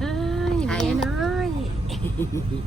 เอ้ยเมียน้อย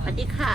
สวัสดีค่ะ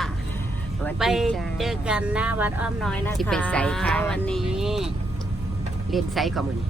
สวัสไปดีจ้า เจอกันหน้าวัดอ้อมน้อยนะคะสิไปไสค่ะวันนี้ เรียนไซส์ก่อนมือนี่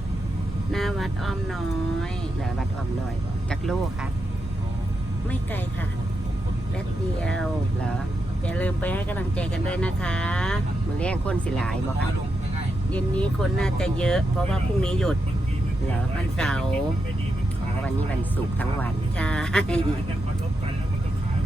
หน้าวัดอ้อมน้อยหนาวัดออมน้อยบ่จักโลค่ะไม่ไกลค่ะแป๊บเดียวเหรออย่าลืมไปให้กำลังใจกันด้วยนะคะ มือแรงคนสิหลายบ่ค่ะเย็นนี้คนน่าจะเยอะ เพราะว่าพรุ่งนี้หยุดเหรอวันเสาร์อ๋อ วันนี้วันศุกร์ทั้งวันใช่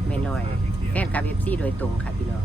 ไม่น้อยแฟนกับเอฟซีโดยตรงค่ะพี่น้อง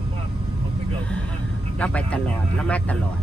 เราไปตลอดเรามาตลอด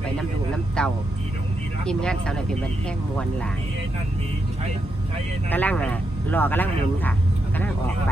ไปน้ำดูน้ำเต่าทีมงานสาวหน่อยเป็นบันแท่งมวลหลายกำลังอะรอกำลังหมุนค่ะกำลังออกไป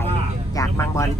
จากบางบอน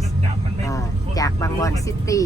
เอ่อจากบางบอนซิตี้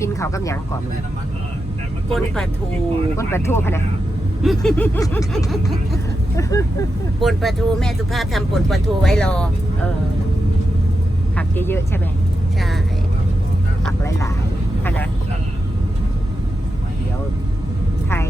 กินเขาวกับหยังก่อนเลยก้นปลาทูก้นปลาทูพะนะ ปนปลาทูแม่สุภาพทำปนปลาทูไว้รอ เออ ผักเยอะๆใช่ไหมใช่ผักหลายๆพะนะเดี๋ยวไทย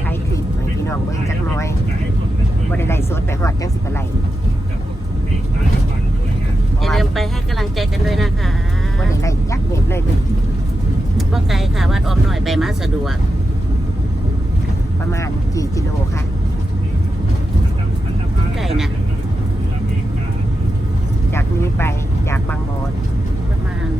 ไทยคลิปให้พี่น้องเบิ่งจักหน่อยบ่ได้ไล่สดไปฮอดจังสิเป็นไรอย่าลืมไปให้กำลังใจกันด้วยนะคะบ่ได้ไล่ยักเด็ดเลยเด้อว่าไกลค่ะวัดอ้อมน้อยไปมาสะดวก ประมาณกี่กิโลคะไกลนะ จากนี้ไปจากบางบอนประมาณ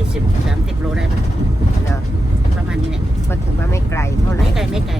20 30โลได้ปะเนาะประมาณนี้เนี่ยก็ถือว่าไม่ไกลเท่าไหร่ไม่ไกลไม่ไกล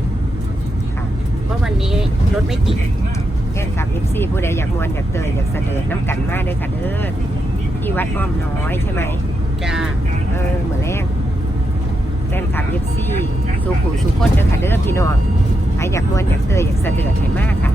ค่ะเพราะวันนี้รถไม่ติดแค่ขับ FC ผู้ใดอยากมวนอยากเตยอยากเสด็จน้ำกันมาเด้อค่ะเด้อที่วัดอ้อมน้อยใช่ไหมจ้าเออเหมือนแรง แฟนคลับ FC สู่ผู้สู่คนเด้อค่ะเด้อพี่น้องใครอยากมวนอยากเตยอยากเสด็จให้มากค่ะ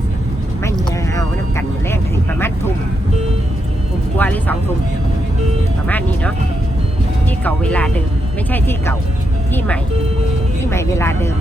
ไม่ยาวน้ำกันเหมือนแรงสิประมาณทุ่มทุ่มกว่าหรือสองทุ่มประมาณนี้เนาะที่เก่าเวลาเดิม ไม่ใช่ที่เก่าที่ใหม่ ที่ใหม่เวลาเดิม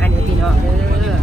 อันนี้พี่น้องเด้อ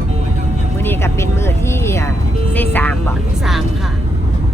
มื้อนี้ก็เป็นมือที่อ่าที่สามบอกวันที่สามค่ะ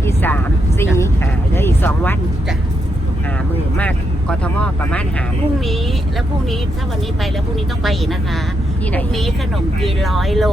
ที่สามสี่หาเหลืออีกสองวันจ้ะหา มือมากกทมประมาณหาพรุ่งนี้แล้วพรุ่งนี้ถ้าวันนี้ไปแล้วพรุ่งนี้ต้องไปอีกนะคะที่พไหนรุ่งนี้ขนมจีนร้อยโล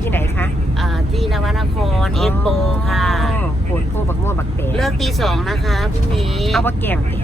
ที่ไหนคะอ่าที่นวนครเอ็กโปค่ะ อ๋อโผลโพบักม่วงบักเต๋เลิกตีสองนะคะพรุ่งนี้เอาว่าแกงติ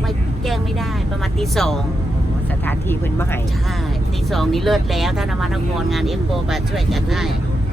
ไม่แจ้งไม่ได้ประมาณตีสองอ๋อสถานที่เพิ่นมาให้ใช่ตีสองนี้เลิศแล้วถ้านวนครงานเอ็กโปมาช่วยจัดให้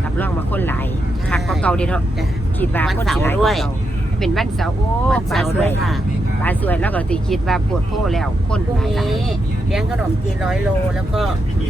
รับรองมาคนหลายใช่ คักกว่าเก่าเด้เนาะจ้ะ คิดว่าวันคนสิหลายเสาร์ด้วยกาเก่าเป็นวันเสาร์โอ้วันปลาเสาร์สด้ววยยค่ะปลาสวยแล้วก็ติคิดว่าปวดโพแล้วคนพรุ่งหลายหลายนี้เลี้ยงขนมจีนร้อยโล แล้วก็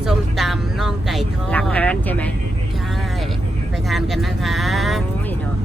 ส้มตำน่องไก่ทอดหลังฮานใช่ไหมใช่ ไปทานกันนะคะโอ้ยเนาะ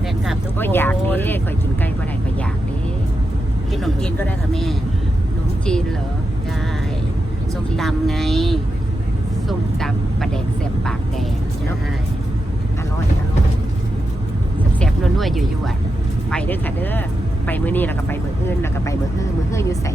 แฟนคลับทุกคก็นอยากเด้ข่อยกินไก่ก็ได้ก็อยากเด้กินขนมจีนก็ได้ค่ะแม่ขนมจีนเหรอใช่ส้มตำไงส้มตำปลาแดกแซ่บปากแดงใช่เนาะอร่อยอร่อยแซ่บๆนัวๆอยู่ๆอะไปเด้อค่ะเด้อ ไปมื้อนี้แล้วก็ไปมื้ออื่นแล้วก็ไปมื้อฮื้อมื้อฮื้ออยู่ใส่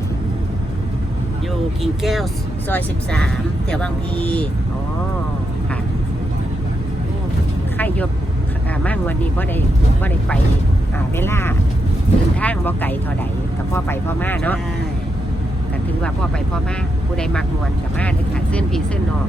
อยู่กิ่งแก้วซอย13แถวบางพีอ๋อค่ะโอ้ใครยบอ่ามากวันนี้บ่ได้บ่ได้ไปอ่าเวลาเดินทางบ่ไกลเท่าใดกับพ่อไปพ่อมาเนาะใช่ก็ถือว่าพ่อไปพ่อมาผู้ใดมักมวนกับมาเด้อค่ะเส้นพี่เส้นน้อง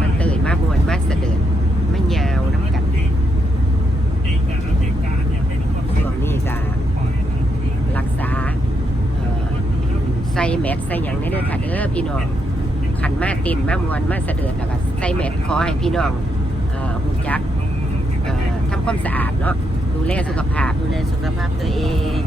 มันเตยมามวนมาเสด็จไม่ยาวน้ำกัน ช่วงนี้ก็รักษาเอ่อใส่แมสใส่หยังในเด้อค่ะเด้อพี่น้องขันมาตินมามวนมาเสด็จแล้วก็ใส่แมสขอให้พี่น้องเอ่อหูจักเอ่อทำความสะอาดเนาะดูแลสุขภาพดูแลสุขภาพตัวเอง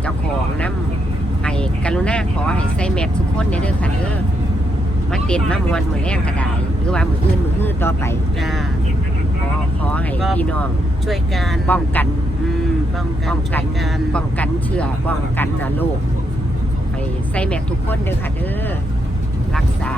เจ้าของน้ำให้กรุณาขอให้ใส่แมสทุกคนในเด้อค่ะเด้อมาเต้นมามวนมือแรงกระไดหรือว่ามืออื่นมือฮื้อต่อไปจ้า ขอขอให้พี่น้องช่วยกันป้องกัน อืมป้องกันป้องกันช่วยกันป้องกันเชื้อป้องกันนะโรคให้ใส่แมสทุกคนเด้อค่ะเด้อรักษา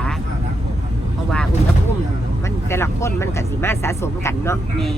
เพราะว่าอุณหภูมิมันแต่ละคนมันก็สิมาสะสมกันเนาะแม่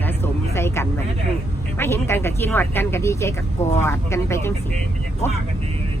สะสมใส่กันมันคือมาเห็นกันกับคิดฮอดกันก็ดีใจกับกอดกันไปจังสิโอ้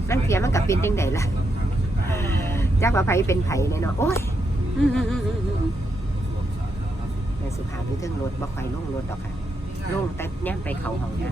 นั่นเสียมันกับเป็นจังไดล่ะจักว่าไผเป็นไผเลยเนาะโอ้ย อืมอืมอืมอืมอืม แม่ สุภาพนี่ถึงรถบ่ค่อยลงรถดอกค่ะลงแต่ย่ไปเขาห้องน้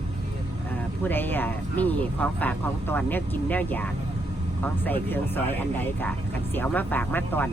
ำอ่าผู้ใดอะมีของฝากของตอนแนวกินแนวอยากของใส่เครื่องซอยอันใดกะกันเสียวมาฝากมาตอน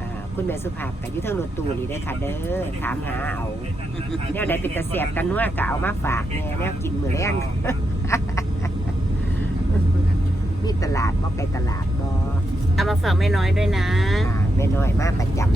อ่าคุณแม่สุภาพกับยุทธรถตู้นี่เด้อค่ะเด้อถามหาเอาแนวใดเป็นตะแสบกันนัวกะเอามาฝากแน่แนวกินมื้อแรงมีตลาดบ่ไกลตลาดบ่เอามาฝากแม่น้อยด้วยนะอ่าแม่น้อยมาประจำ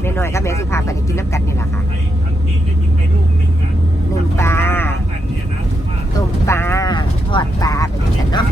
แม่น้อยกับแม่สุภาพไปได้กินน้ำกันนี่แหละค่ะนึ่งปลาต้มปลาทอดปลาไปด้วยกันเนาะ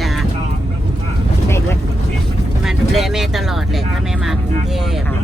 จ้ะได้เงินมาดูแลแม่ตลอดแหละถ้าแม่มากรุงเทพค่ะ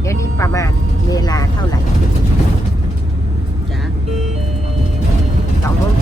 เดี๋ยวนี้ประมาณเวลาเท่าไหร่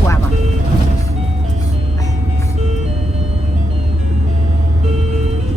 กว่าบ่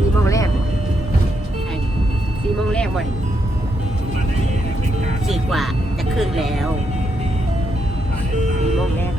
สี่โมงแรกบ่ใช่สี่โมงแรกบ่นี่สี่กว่าจะครึ่งแล้วสี่โมงแรก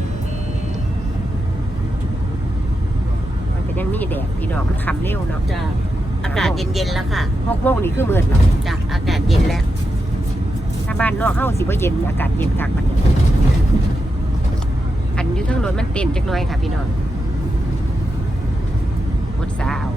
มันก็ยังมีแดดพี่น้องมันคำเร็วเนาะจ้ะอากาศเย็นๆแล้วค่ะหกโมงนี่คือมืดแล้วจ้ะอากาศเย็นแล้วถ้าบ้านนอกเฮาสิบ่เย็นอากาศเย็นกลางวันนี้อัน อยู่เทั้งรถมันเต้นจักหน่อยค่ะพี่น้องวดสาเอา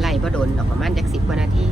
ไล่บ่โดนดอกประมาณจักสิบกว่านาที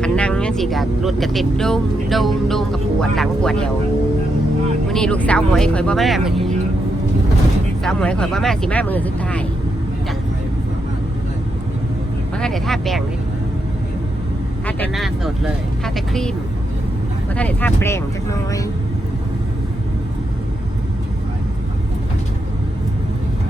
คันนั่งเนี่ยสิกะรถกระเต็ดโดงโดงโดงกับปวดหลังปวดเอวมื้อนี้ลูกสาวหมวยข่อยบ่มามื้อนี้สาวหมวยข่อยบ่มาสิมามื้อสุดท้ายจ้ะเพราะท่านเดี๋ยวท่าแป้งเลยท่านี่แต่ก็หน้าสดเลยท่าแต่ครีม เพราะท่านเดี๋ยท่าแป้งจักหน้อย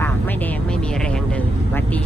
ปากไม่แดงไม่มีแรงเดินวัดดี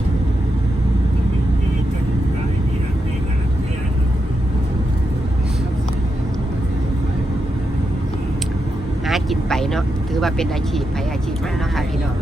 หากินไปเนาะถือว่าเป็นอาชีพไปอาชีพมันเนาะค่ะพี่น้อง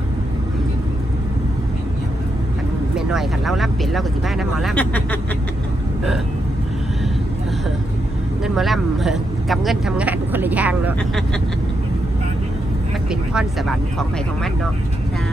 อันแม่น้อยคันเราล่ำเป็นเราก็สิบ้าน้ำหมอล่ำเงินหมอล่ำ กับเงินทำงานคนละอย่างเนาะมันเป็นพรสวรรค์ของไผ่ของมันเนาะใช่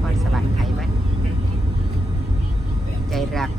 พรสวรรค์ไผ่มันใจรัก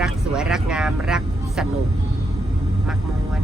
รักสวยรักงามรักสนุก มักมวน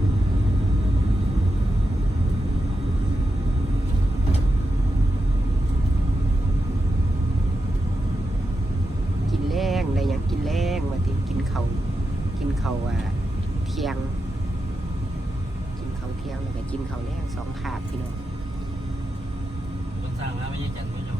กินแรงอะไรอย่างกินแรงว่าติกินเขาวกินเขาวอะเที่ยงกินเขาวเที่ ยงแล้วก็กินเขาวแรงสองขาบพี่น้องคนสร้างแล้วไม่ใช่จันทร์ไม่ใช่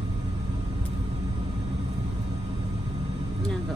นั่นก็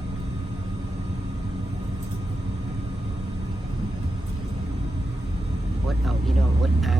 อดเอาพี่น้องอดเอา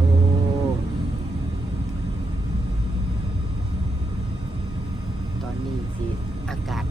ตอนนี้สิอากาศ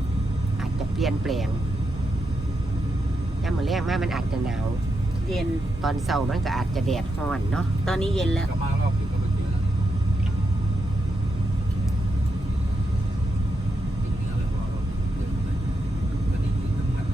อาจจะเปลี่ยนแปลงย่ามมือแรกมามันอาจจะหนาว เย็น ตอนเช้ามันก็อาจจะแดดร้อนเนาะ ตอนนี้เย็นแล้วก็มารอบผิดก็ไปเจอแล้วกินเนื้อเลยบอกว่าเดินไปก็นี่คือสำคัญ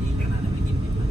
นี่ขนาดนั้นไม่กินดิบนะ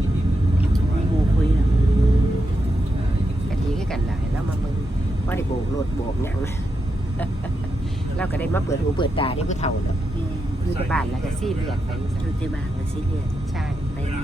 กินดิบเลยหมูคุยอะกะทีคือกันหลายแล้วมาเบิ่งว่าได้โบกรถโบกหยัง เราก็ได้มาเปิดหูเปิดตาได้ผู้เฒ่าเนาะ แม่ จะบ้านแล้วก็ซี่เลือดไปซะดูที่บ้านมาซิเรียสใช่ไปแม่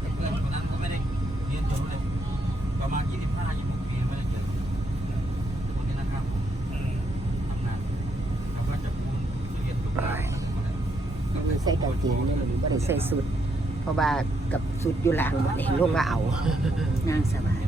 แต่เพื่อนคนนั้นก็ไม่ได้เรียนจบเลยประมาณ25 26ปีไม่ได้เจอคนนี้นะครับผมทำงานเขาก็จะพูดเรียนทุกอย่างมันใส่กางเกงเนี่ยมันบ่ได้ใส่สุด เพราะว่ากับสุดอยู่หลังบ่ได้ลงมาเอานั่งสบาย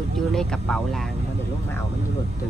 สุดอยู่ในกระเป๋าลางบ่ได้ลงมาเอามันอยู่รถตู้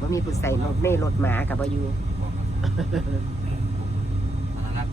บ่มีผู้ใส่ในรถหมากับบ่อยู่ธนรักษ์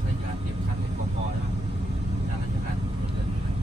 เคยการเตรียมขั้นในปปแล้วการราชการเดือนนึง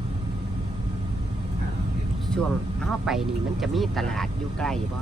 ช่วงเอาไปนี่มันจะมีตลาดอยู่ใกล้บ่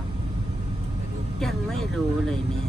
ยังไม่รู้เลยแม่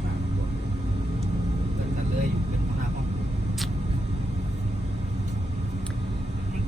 กันเลยอยู่เป็นหัวหน้าห้อง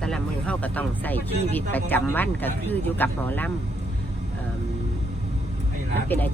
แต่ละมือเฮาก็ต้องใส่ชีวิตประจำวันก็คืออยู่กับหมอลำเอิ่มอันเป็นอา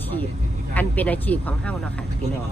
ชีพของเฮาเนาะค่ะพี่น้อง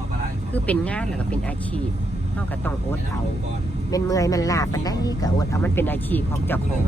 คือเป็นงานแล้วก็เป็นอาชีพเฮาก็ต้องอดเอาเป็นเมื่อยมันลาปันได้ก็อดเอามันเป็นอาชีพของเจ้าของ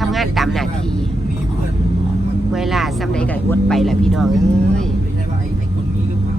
ทำงานตามหน้าที่เมื่อยลาซ้ำใดก็อดไปแหละพี่น้องเอ้ยไม่ใช่ว่าไอ้ไอ้คนนี้หรือเปล่า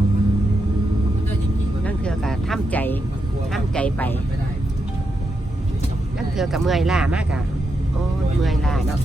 ริงๆมันนั่ำใจมันกลัวว่าทำใจไป มันไม่ได้นั่นเถือก็เมื่อยลามากอะโอ้ยเมื่อยลาเนาะ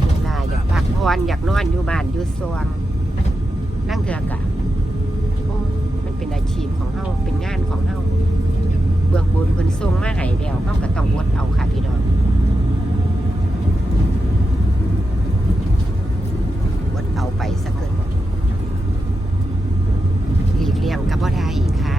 เมื่อยลาอยากพักผ่อนอยากนอนอยู่บ้านอยู่สวงนั่งเถือกะโอ้ยมันเป็นอาชีพของเฮาเป็นงานของเฮาเบื้องบุญเพิ่นส่งมาให้แล้วเฮาก็ต้องอดเอาค่ะพี่น้องอดเอาไปสักเกินหลีกเลี่ยงกับบ่ได้ค่ะ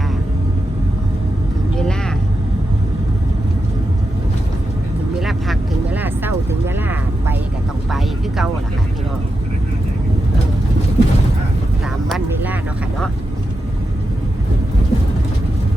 ถึงเวลา ถึงเวลาพักถึงเวลาเศร้าถึงเวลาไปก็ต้องไปคือเก่าล่ะค่ะพี่น้องเออตามวันเวลาเนาะค่ะเนาะ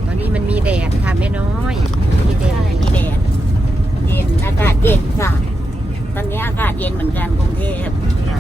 ตอนนี้มันมีแดดค่ะแม่น้อย มีแด ใช่ ด มีแดดเย็นอากาศเย็นค่ะ ต อนนี้อากาศเย็นเหมือนกันกรุงเทพ ค่ะ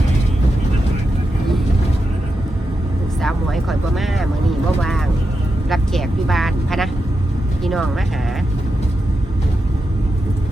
ลูกสาวหมวยคอยบ่มาเมื่อนี้บ่วาง รับแขกอยู่บ้านพะนะพี่น้องมาหา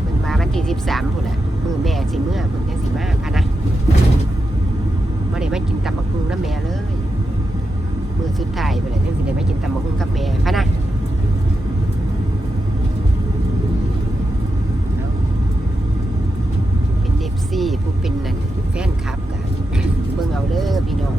เพิ่นมาวันที่สิบสามพุ่นละมือแม่สิเมื่อเพิ่นจังสิมาพะนะบ่ได้มากินตำบักหุ่งน้ำแม่เลย มือสุดท้ายไปเลยจังสิได้มากินตำบักหุ่งกับแม่พะนะเอาเป็นเอฟซีผู้เป็นนั่นแฟนคลับกันเบิ่งเอาเด้อพี่น้อง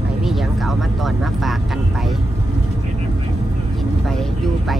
ไปมีหยังก็เอามาตอนมาฝากกันไป กินไปอยู่ไป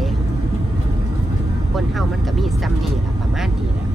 คนเฮามันก็มีซ้ำนี่ล่ะประมาณนี้นะ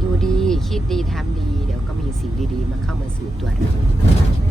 ดูดีคิดดีทำดี เดี๋ยวก็มีสิ่งดีๆ มา เข้ามาสู่ตัวเรา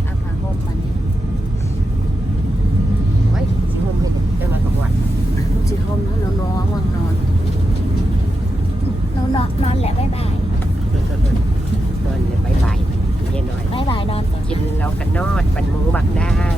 เอาผ้าห่มมันไว้สิห่มให้จังหวะกับวันสิห่มแล้วนอนนอนว่างนอนนอนนอนนอนแหละบ๊ายบายนอนเลยบายบายเย็นหน่อยบ๊ายบายนอนก่อนกินเรากันนอดปันหมูบักดาง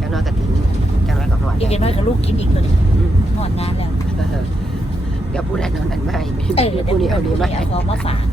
จังนอนก็ถึงจังนอนก็หอดอีกน้อยกับลูกกินอีกเลยอืมหอดงานแล้วเออเดี๋ยวผู้นั้นเอานั้นไม่เออเดี๋ยวผู้นี้เอานี้มาให้เอาของมาฝาก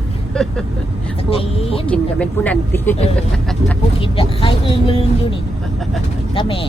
ผู้ผู้กินก็เป็นผู้นั้นติเออผู้กินอะใครอึ้งลืมอยู่นี่ก็แม่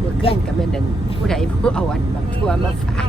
มือแกล้งก็เป็นดันผู้ใดผู้เอาอันแบบทัวมาฝาก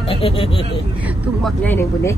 ทุ่งบักใหญ่หนึ่งผู้นี้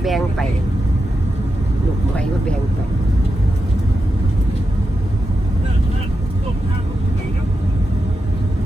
แบ่งไปลูกไว้ก็แบ่งไป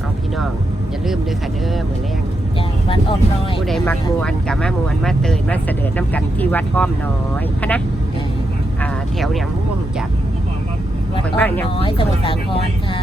เอาพี่น้องอย่าลืมเด้อค่ะเด้อมือแรง อย่างวันอ้อมน้อยผู้ใดมักมวนกับมามวนมาเตยมาเสด็จน้ำกันที่วัดอ้อมน้อยพะนะเอออ่าแถวอย่างม่วงจัก วัดอ้อมน้อยสมุทรสาครค่ะ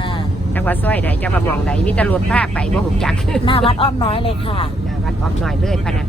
จังหวัดซ้อยใดจังหวัดมองใดมีแตำรวจผ้าไปบ่หุจัก หน้าวัดอ้อมน้อยเลยค่ะหน้าวัดอ้อมน้อยเลยพะนะ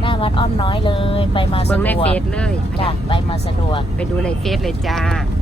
หน้าวัดอ้อมน้อยเลย ไปมาเบิ่สะงในดวเฟกซเลยพะจ้ะนะไปมาสะดวก ไปดูในเฟซเลยจ้าไม่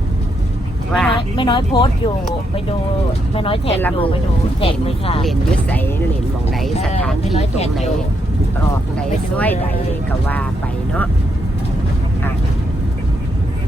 ว่าน้อยไม่น้อยโพสต์อยู่ไปดูไม่น้อยแท็กอยู่ไปดูแท็กเลยค่ะเหรียญยุดใสเหรียญมองใดสถานที่ตรงไหนออกใดซ้อยใดก็ว่าไปเนาะอะ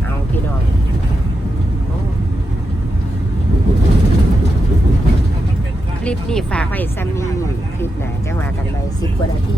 เอาพี่น้องโอ้คลิปนี้ฝากไว้ซ้ำนี่คลิปหนาจังหวะกันไปสิบกว่านาที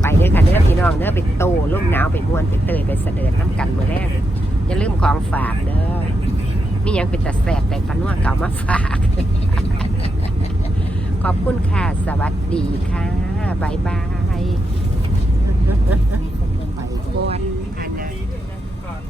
ไปเด้อค่ะเด้อพี่น้องเด้อไปโตร่มหนาวไปมวนไปเตยไปเสด็จน้ำกันเมื่อแรก อย่าลืมของฝากเด้อมีหยังเป็นแต่แสบแต่ปนนัวเก่ามาฝาก ขอบคุณค่ะ สวัสดีค่ะบายบายไปบนอันนั้นก่อน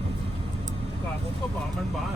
ก่อนผมก็บอกมันบอก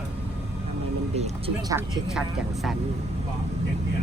ทำไมมันเบรกชึกชักชึกชักอย่างสันบอกเด็กเนี่ย